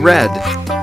Red.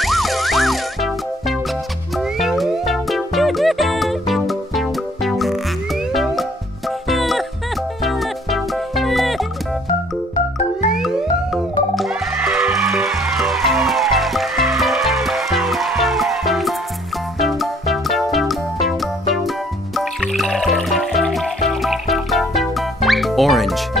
Orange.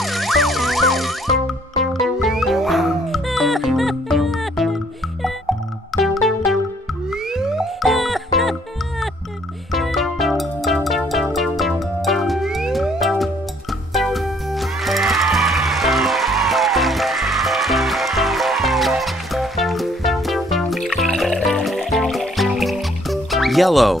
Yellow.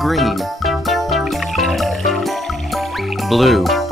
Green. Blue.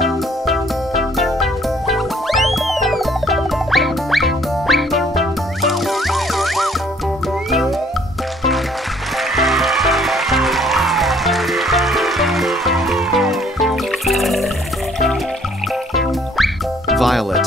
Violet.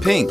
Pink.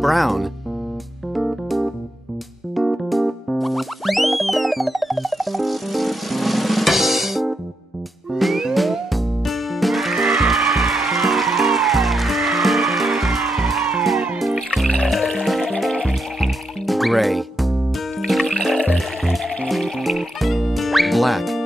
Brown. Gray. Black.